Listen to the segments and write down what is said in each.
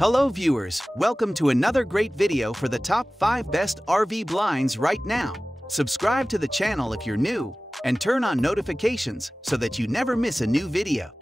Hello viewers, welcome to another great video for the top 5 best RV blinds right now. Subscribe to the channel if you're new, and turn on notifications so that you never miss a new video.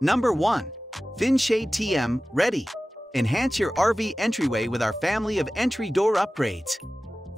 Number 1. Thin Shade TM Ready. Enhance your RV entryway with our family of entry door upgrades.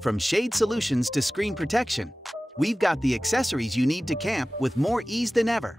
From shade solutions to screen protection, we've got the accessories you need to camp with more ease than ever.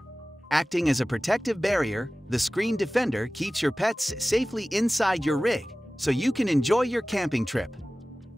Acting as a protective barrier, the Screen Defender keeps your pets safely inside your rig so you can enjoy your camping trip.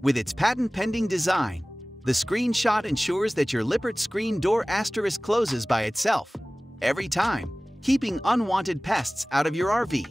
With its patent-pending design, the screenshot ensures that your Lippert screen door asterisk closes by itself every time, keeping unwanted pests out of your RV.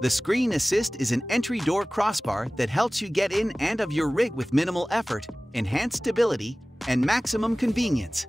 The Screen Assist is an entry door crossbar that helps you get in and of your rig with minimal effort, enhanced stability, and maximum convenience.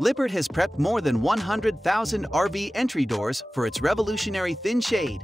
Lippert has prepped more than 100,000 RV entry doors for its revolutionary thin shade,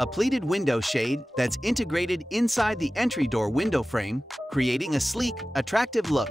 a pleated window shade that's integrated inside the entry door window frame, creating a sleek, attractive look.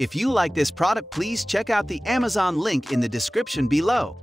If you like this product, please check out the Amazon link in the description below.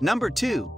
Number 2.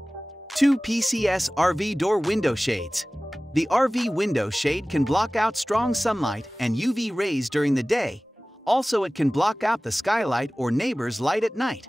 2 PCS RV Door Window Shades The RV window shade can block out strong sunlight and UV rays during the day, also, it can block out the skylight or neighbor's light at night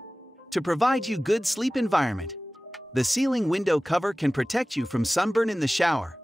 to provide you good sleep environment. The ceiling window cover can protect you from sunburn in the shower.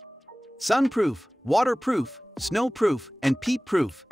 Sunproof, waterproof, snowproof, and peep-proof.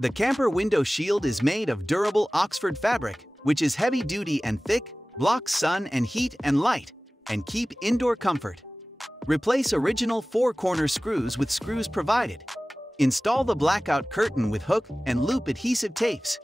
The camper window shield is made of durable Oxford fabric, which is heavy-duty and thick, blocks sun and heat and light, and keep indoor comfort. Replace original four-corner screws with screws provided, Install the blackout curtain with hook and loop adhesive tapes.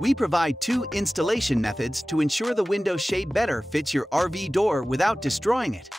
We provide two installation methods to ensure the window shade better fits your RV door without destroying it.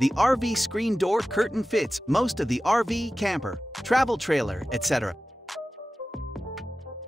The RV screen door curtain fits most of the RV, camper, travel trailer, etc.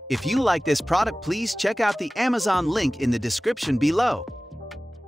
If you like this product, please check out the Amazon link in the description below.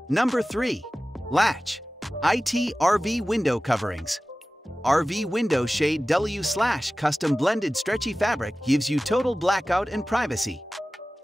Number 3. Latch IT RV Window Coverings RV Window Shade W Slash Custom Blended Stretchy Fabric gives you total blackout and privacy.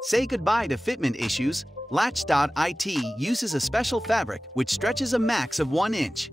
Say goodbye to fitment issues, Latch.it uses a special fabric which stretches a max of 1 inch.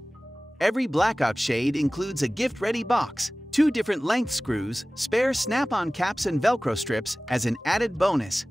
Every blackout shade includes a gift-ready box, two different length screws, spare snap-on caps and Velcro strips as an added bonus.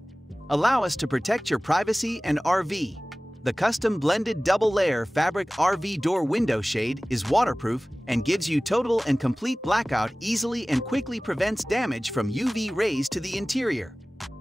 Allow us to protect your privacy and RV. The custom blended double-layer fabric RV door window shade is waterproof and gives you total and complete blackout easily and quickly prevents damage from UV rays to the interior,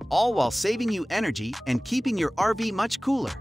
all while saving you energy and keeping your RV much cooler.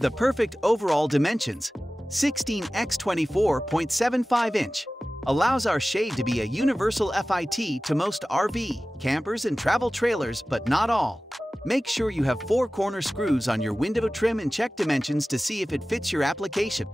The perfect overall dimensions, 16 x 24.75 inch, allows our shade to be a universal FIT to most RV, campers, and travel trailers, but not all. Make sure you have four corner screws on your window trim and check dimensions to see if it fits your application.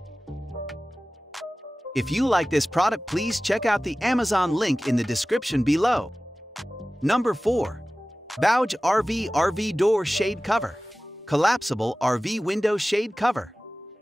If you like this product, please check out the Amazon link in the description below. Number 4. BougeRV RV Door Shade Cover Collapsible RV Window Shade Cover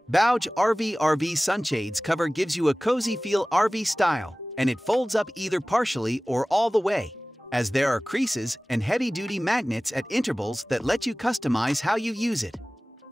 BougeRV RV Sunshades cover gives you a cozy feel RV style, and it folds up either partially or all the way as there are creases and heavy-duty magnets at intervals that let you customize how you use it.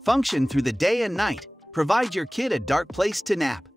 Function through the day and night, provide your kid a dark place to nap.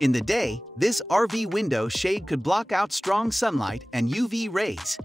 In the day, this RV window shade could block out strong sunlight and UV rays.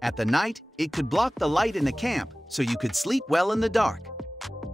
At the night, it could block the light in the camp so you could sleep well in the dark.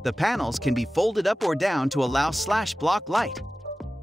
The panels can be folded up or down to allow slash block light.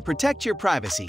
Protect your privacy.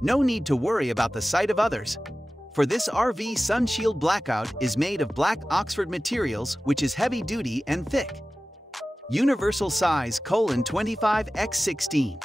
No need to worry about the sight of others. For this RV Sunshield Blackout is made of black Oxford materials which is heavy duty and thick. Universal size colon 25x16.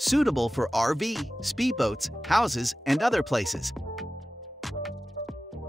Suitable for RV, speedboats, houses, and other places.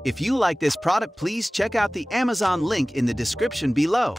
If you like this product, please check out the Amazon link in the description below.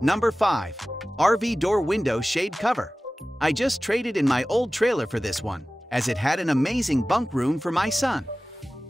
Number 5. RV Door Window Shade Cover. I just traded in my old trailer for this one, as it had an amazing bunk room for my son.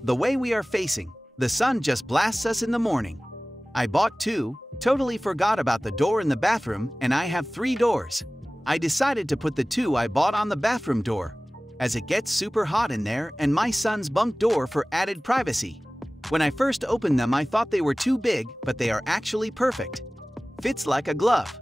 The way we are facing, the sun just blasts us in the morning. I bought two, totally forgot about the door in the bathroom, and I have three doors. I decided to put the two I bought on the bathroom door, as it gets super hot in there and my son's bunk door for added privacy. When I first opened them I thought they were too big, but they are actually perfect. Fits like a glove.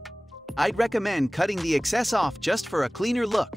I'd recommend cutting the excess off just for a cleaner look.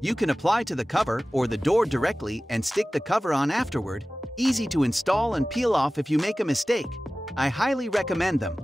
You can apply to the cover or the door directly and stick the cover on afterward, easy to install and peel off if you make a mistake. I highly recommend them.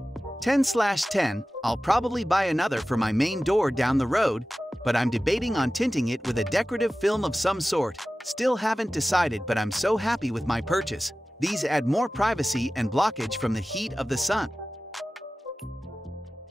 10 slash 10, I'll probably buy another for my main door down the road, but I'm debating on tinting it with a decorative film of some sort. Still haven't decided but I'm so happy with my purchase. These add more privacy and blockage from the heat of the sun.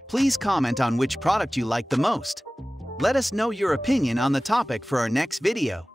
Please comment on which product you like the most. Let us know your opinion on the topic for our next video.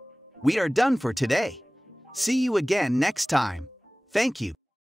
We are done for today. See you again next time. Thank you.